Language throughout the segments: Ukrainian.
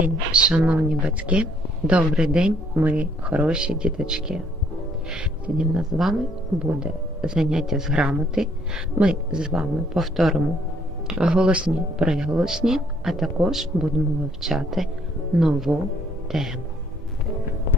день, шановні батьки, добрий день, мої хороші діточки. Сьогодні в нас з вами буде заняття з грамоти. Ми з вами повторимо голосні приголосні, а також будемо вивчати нову тему.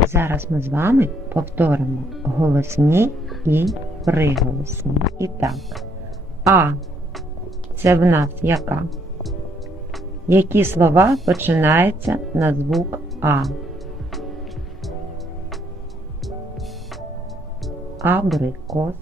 Зараз ми з вами повторимо голосні і приголосні. І так, А це в нас яка? Які слова починаються на звук А? Абрикос.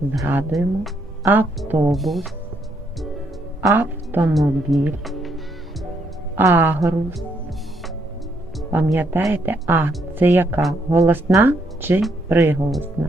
Згадуємо автобус, автомобіль, агрус. Пам'ятаєте, А це яка? Голосна чи приголосна?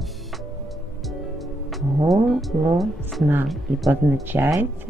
Голосна і позначається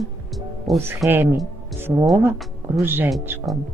у схемі слова кружечком.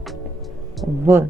В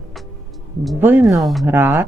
виноград,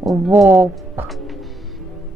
вовк.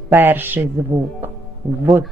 Перший звук В.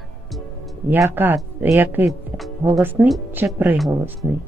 Яка, який це? Голосний чи приголосний?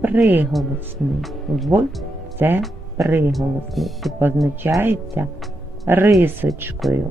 Приголосний. В це приголосний і позначається рисочкою.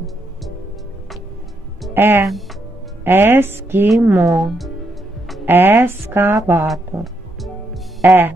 Е. Ескімо. Ескаватор. Е.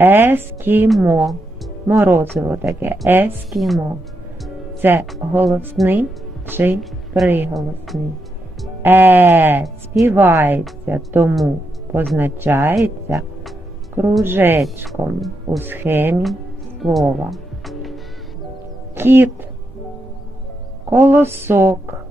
Ескімо. Морозиво таке. Ескімо. Це голосний чи приголосний. Е співається, тому позначається кружечком у схемі слова. Кіт, колосок.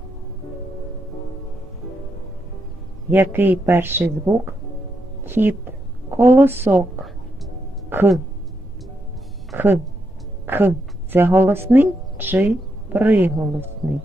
Який перший звук? Кіт, колосок. К. К. К. Це голосний чи приголосний?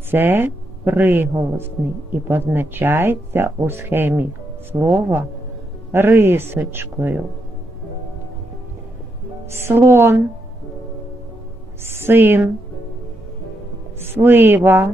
Це приголосний і позначається у схемі слова рисочкою. Слон, син, слива.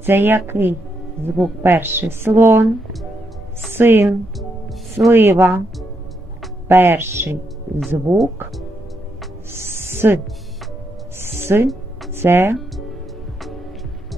Це який звук перший? Слон, син, слива. Перший звук С. С це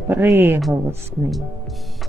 приголосний,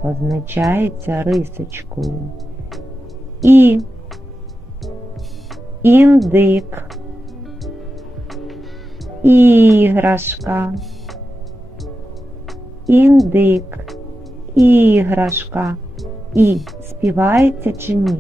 позначається рисочкою. І індик, іграшка, індик, іграшка. І співається чи ні?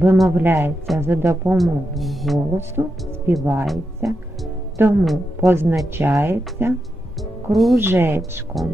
Вимовляється за допомогою голосу, співається, тому позначається кружечком.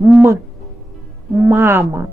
М, мама,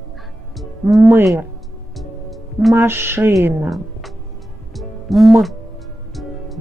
мир, машина. М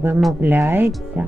вимовляється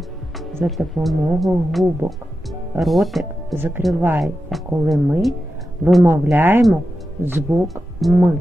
за допомогою губок. Ротик закривається, коли ми вимовляємо звук М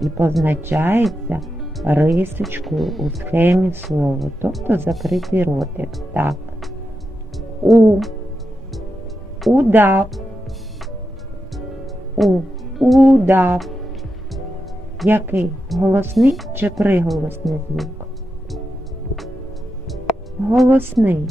і позначається рисочкою у схемі слова, тобто закритий ротик. Так. У. Удав. У. Удав. Який? Голосний чи приголосний звук? Голосний.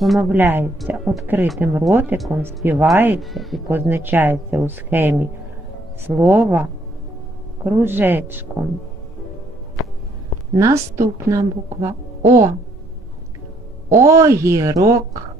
Вимовляється відкритим ротиком, співається і позначається у схемі слова кружечком. Наступна буква О. Огірок.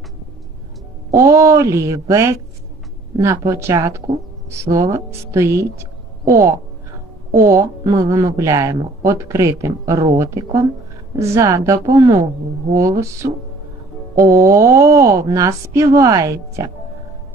Олівець. На початку слова стоїть О. О ми вимовляємо відкритим ротиком за допомогою голосу. О, в нас співається,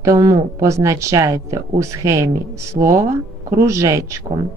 тому позначається у схемі слова кружечком.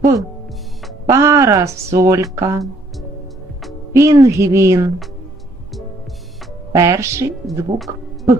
П. Парасолька. Пінгвін. Перший звук П.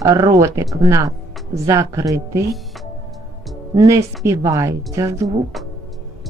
Ротик в нас закритий. Не співається звук.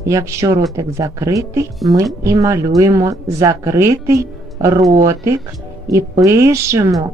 Якщо ротик закритий, ми і малюємо закритий ротик і пишемо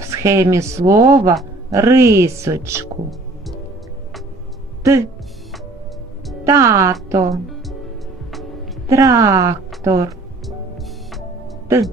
в схемі слова рисочку. Т. Тато. Трактор. Т.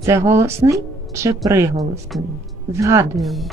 Це голосний чи приголосний? Згадуємо.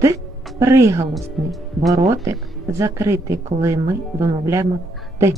Т приголосний, бо ротик закритий, коли ми вимовляємо Т.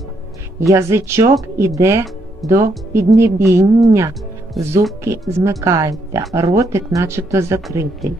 Язичок іде до піднебіння, зубки змикаються, ротик начебто закритий.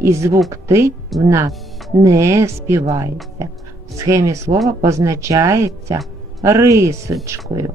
І звук Ти в нас не співається. В схемі слова позначається рисочкою.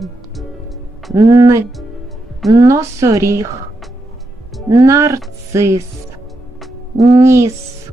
Н. Носоріг, нарцис, ніс,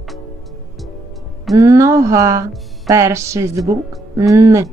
нога. Перший звук Н.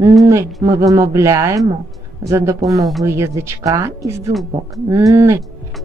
Н ми вимовляємо за допомогою язичка і зубок. Н.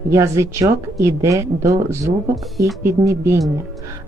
Язичок іде до зубок і піднебіння.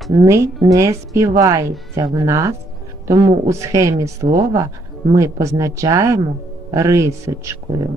Ни не співається в нас, тому у схемі слова ми позначаємо рисочкою.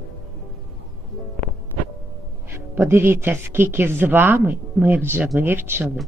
Подивіться, скільки з вами ми вже вивчили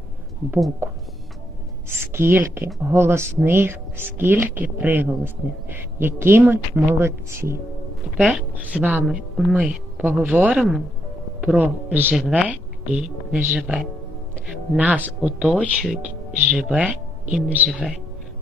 букв. Скільки голосних, скільки приголосних, які ми молодці. Тепер з вами ми поговоримо про живе і неживе. Нас оточують живе і неживе,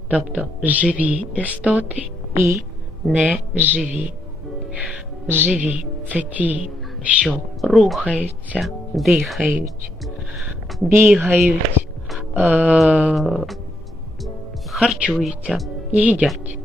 тобто живі істоти і неживі. Живі це ті, що рухаються, дихають, бігають, харчуються, їдять,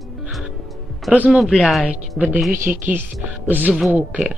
розмовляють, видають якісь звуки.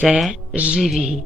Це живі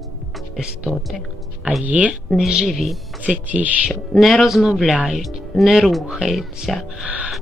істоти. А є неживі. Це ті, що не розмовляють, не рухаються,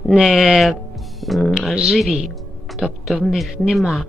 не живі. Тобто в них нема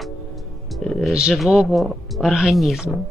е, живого організму.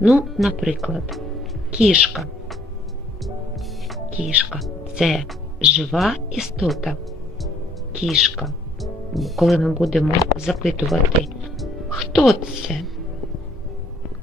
Ну, наприклад, кішка. Кішка це жива істота. Кішка. Коли ми будемо запитувати, хто це?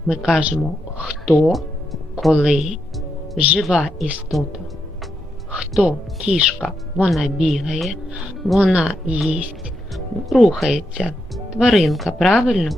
Ми кажемо, хто, коли жива істота. Хто кішка? Вона бігає, вона їсть, рухається. Тваринка, правильно?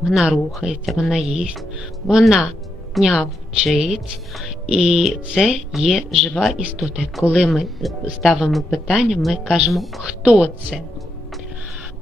Вона рухається, вона їсть, вона нявчить, і це є жива істота. Коли ми ставимо питання, ми кажемо, хто це?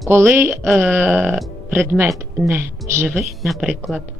Коли е, предмет не живий, наприклад,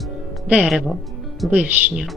дерево, вишня,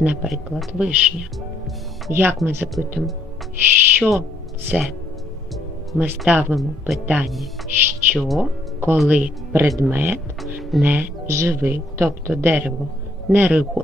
наприклад, вишня. Як ми запитуємо, що це? Ми ставимо питання, що, коли предмет не живий, тобто дерево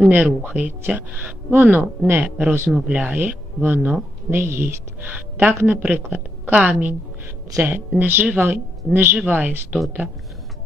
не рухається, воно не розмовляє, воно не їсть. Так, наприклад, камінь це нежива, нежива істота,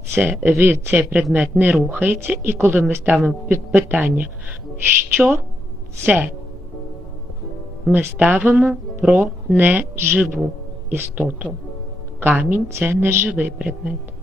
це, цей предмет не рухається, і коли ми ставимо під питання, що це, ми ставимо про неживу істоту. Камінь це неживий предмет.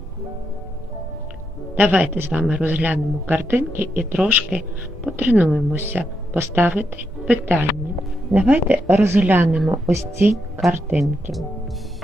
Давайте з вами розглянемо картинки і трошки потренуємося поставити питання. Давайте розглянемо ось ці картинки.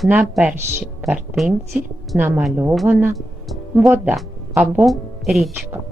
На першій картинці намальована вода або річка.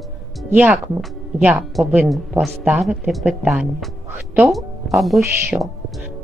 Як ми, я повинна поставити питання? Хто або що?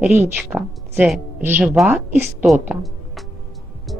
Річка це жива істота?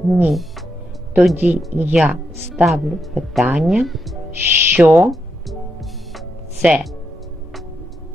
Ні. Тоді я ставлю питання, що це?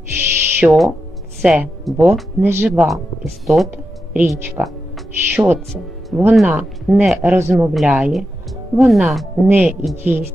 Що це? Бо не жива істота річка. Що це? Вона не розмовляє, вона не їсть,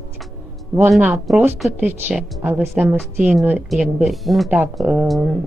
вона просто тече, але самостійно, якби, ну так, е,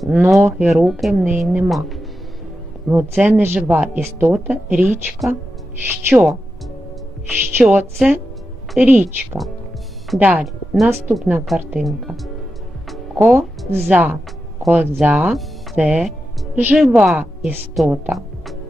ноги, руки в неї нема. Ну, Це не жива істота, річка. Що? Що це річка? Далі, наступна картинка. Коза. Коза це жива істота.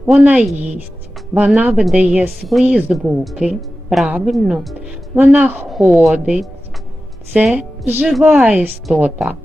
Вона їсть, вона видає свої звуки. Правильно, вона ходить. Це жива істота.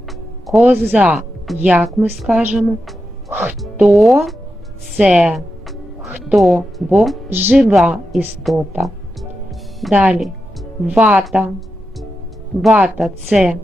коза. Як ми скажемо? Хто це? Хто? Бо жива істота. Далі. Вата. Вата це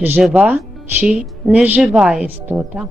жива чи нежива істота?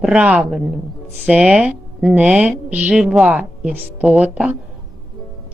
Правильно, це не жива істота,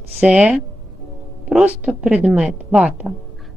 це просто предмет вата.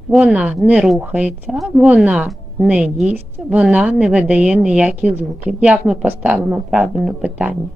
Вона не рухається, вона не їсть, вона не видає ніяких звуків. Як ми поставимо правильне питання?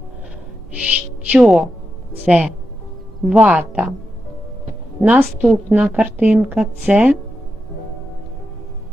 Що це вата? Наступна картинка це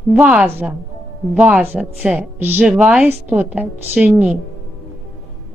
ваза. Ваза це жива істота чи ні?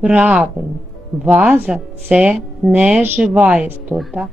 Правильно, ваза це не жива істота.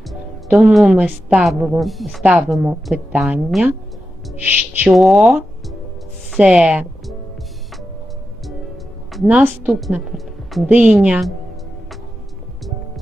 Тому ми ставимо, ставимо питання, що це? Наступна картинка. Диня.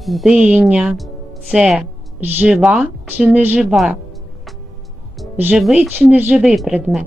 Диня це жива чи не жива? Живий чи не живий предмет?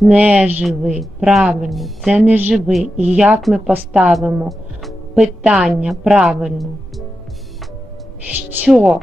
Неживий, правильно, це не живий. І як ми поставимо питання правильно? Що?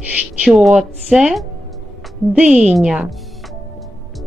Що це диня?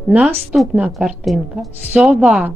Наступна картинка. Сова.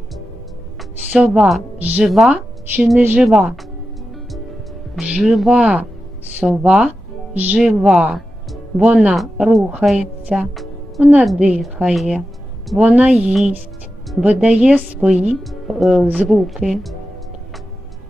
Сова жива чи не жива? Жива. Сова жива. Вона рухається, вона дихає, вона їсть, видає свої е, звуки.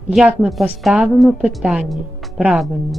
Як ми поставимо питання? Правильно.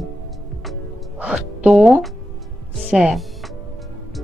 Хто це?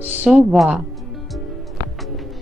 Сова.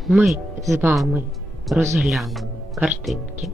Ми з вами розглянули картинки,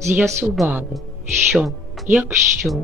з'ясували, що якщо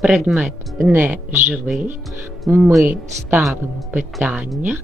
предмет не живий, ми ставимо питання,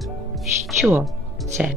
що це.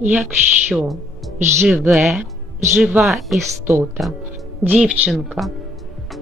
Якщо живе, жива істота, дівчинка,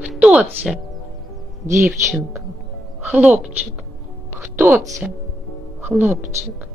хто це? Дівчинка, хлопчик, хто це? Хлопчик.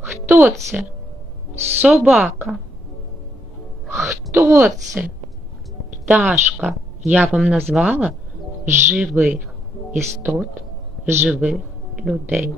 Хто це? Собака. Хто це? Пташка. Я вам назвала живих істот, живих людей.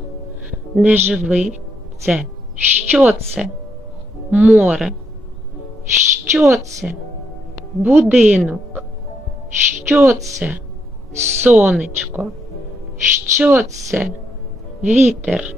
Неживий це. Що це? Море. Що це? Будинок. Що це? Сонечко. Що це? Вітер.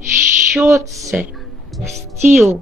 Що це? Стіл.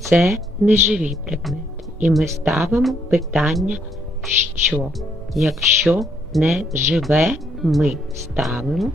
Це неживі предмети. І ми ставимо питання, що. Якщо не живе, ми ставимо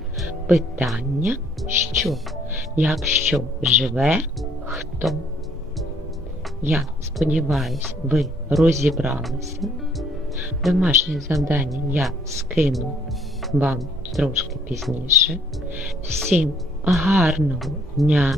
питання, що. Якщо живе, хто. Я сподіваюся, ви розібралися. Домашнє завдання я скину вам трошки пізніше. Всім гарного дня,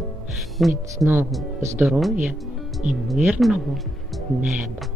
міцного здоров'я і мирного неба!